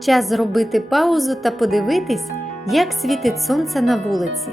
час зробити паузу та подивитись, як світить сонце на вулиці.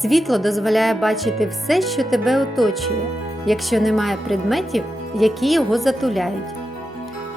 Світло дозволяє бачити все, що тебе оточує, якщо немає предметів, які його затуляють.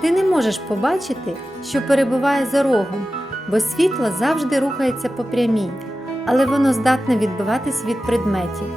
Ти не можеш побачити, що перебуває за рогом, бо світло завжди рухається по прямій, але воно здатне відбиватись від предметів.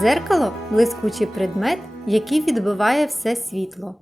Дзеркало блискучий предмет, який відбиває все світло.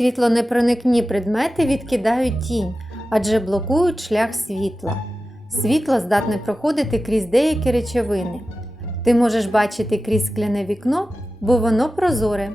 Світлонепроникні предмети відкидають тінь, адже блокують шлях світла. Світло здатне проходити крізь деякі речовини. Ти можеш бачити крізь скляне вікно, бо воно прозоре.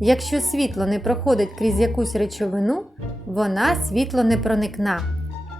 Якщо світло не проходить крізь якусь речовину, вона світлонепроникна.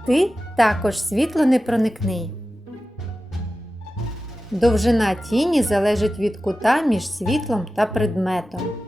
Ти також світлонепроникний. Довжина тіні залежить від кута між світлом та предметом.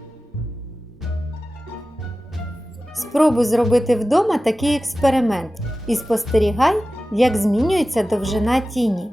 Спробуй зробити вдома такий експеримент і спостерігай, як змінюється довжина тіні.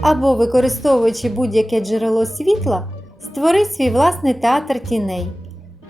Або, використовуючи будь-яке джерело світла, створи свій власний театр тіней.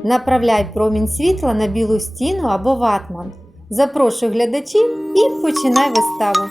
Направляй промінь світла на білу стіну або ватман. Запрошуй глядачів і починай виставу.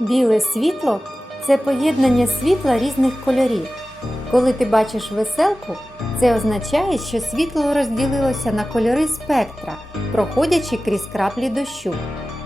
Біле світло це поєднання світла різних кольорів. Коли ти бачиш веселку, це означає, що світло розділилося на кольори спектра, проходячи крізь краплі дощу.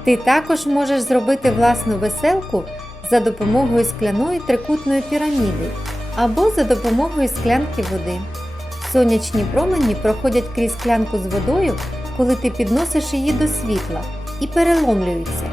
Ти також можеш зробити власну веселку за допомогою скляної трикутної піраміди або за допомогою склянки води. Сонячні промені проходять крізь склянку з водою, коли ти підносиш її до світла, і переломлюються.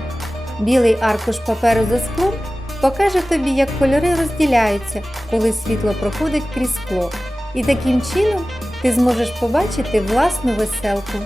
Білий аркуш паперу за склом покаже тобі, як кольори розділяються, коли світло проходить крізь скло. І таким чином ти зможеш побачити власну веселку.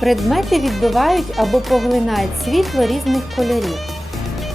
Предмети відбивають або поглинають світло різних кольорів.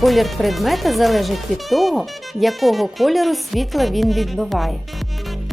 Колір предмета залежить від того, якого кольору світла він відбиває.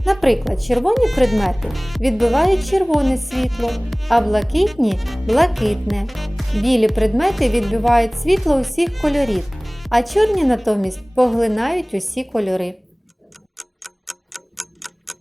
Наприклад, червоні предмети відбивають червоне світло, а блакитні блакитне. Білі предмети відбивають світло усіх кольорів, а чорні натомість поглинають усі кольори.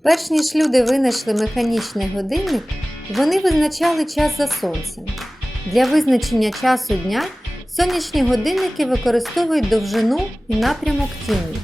Перш ніж люди винайшли механічний годинник, вони визначали час за сонцем. Для визначення часу дня сонячні годинники використовують довжину і напрямок тіні.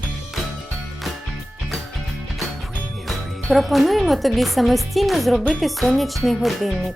Пропонуємо тобі самостійно зробити сонячний годинник.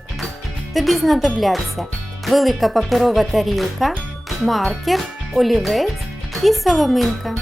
Тобі знадобляться велика паперова тарілка, маркер, олівець і соломинка.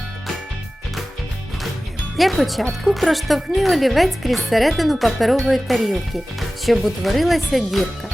Для початку проштовхни олівець крізь середину паперової тарілки, щоб утворилася дірка.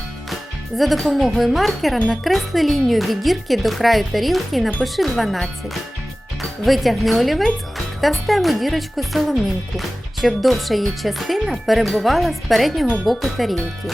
За допомогою маркера накресли лінію від дірки до краю тарілки і напиши 12. Витягни олівець та встав у дірочку соломинку, щоб довша її частина перебувала з переднього боку тарілки.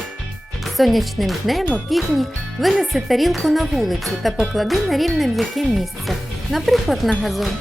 Сонячним днем о півдні винеси тарілку на вулицю та поклади на рівне м'яке місце, наприклад, на газон.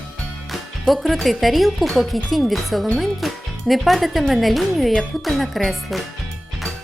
Покрути тарілку, поки тінь від соломинки не падатиме на лінію, яку ти накреслив.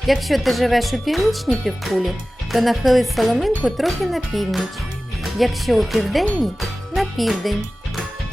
Якщо ти живеш у північній півкулі, то нахили соломинку трохи на північ. Якщо у південній на південь.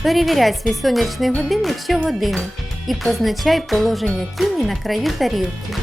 Перевіряй свій сонячний годинник щогодини і позначай положення тіні на краю тарілки.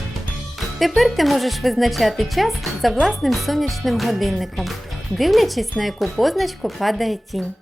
Тепер ти можеш визначати час за власним сонячним годинником, дивлячись на яку позначку падає тінь.